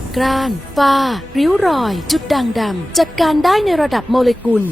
บกร้านฝ้า ริ้วรอย จุดด่างดำจัดการได้ในระดับโมเลกุล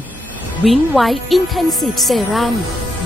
วิงไวท์อินเทนซีฟเซรั่ม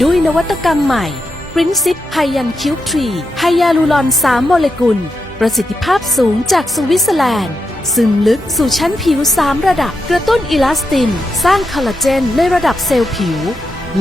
ด้วยนวัตกรรมใหม่ปรินซิปไฮยันคิวทรีไฮยาลูรอน3โมเลกุล ประสิทธิภาพสูงจากสวิตเซอร์แลนด์ ซึมลึกสู่ชั้นผิว 3 ระดับ กระตุ้นอิลาสติน สร้างคอลลาเจนในระดับเซลล์ผิว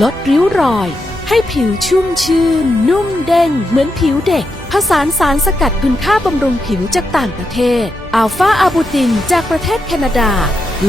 ลดริ้วรอย ให้ผิวชุ่มชื่น นุ่มเด้งเหมือนผิวเด็ก ผสานสารสกัดคุณค่าบำรุงผิวจากต่างประเทศ อัลฟาอาบูตินจากประเทศแคนาดา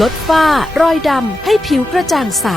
ลดฝ้า รอยดำ ให้ผิวกระจ่างใส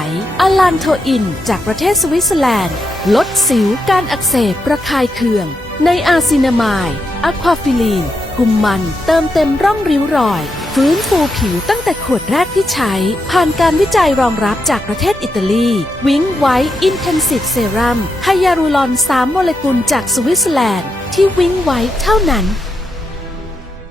อลานโทอิน จากประเทศสวิตเซอร์แลนด์ ลดสิว การอักเสบประคายเคือง ในอาซินามายอะควาฟิลีนกุมมัน เติมเต็มร่องริ้วรอย ฟื้นฟูผิวตั้งแต่ขวดแรกที่ใช้ ผ่านการวิจัยรองรับจากประเทศอิตาลี วิงไวท์อินเทนซีฟเซรั่มไฮยาลูรอน 3 โมเลกุลจากสวิตเซอร์แลนด์ ที่วิงไวท์เท่านั้น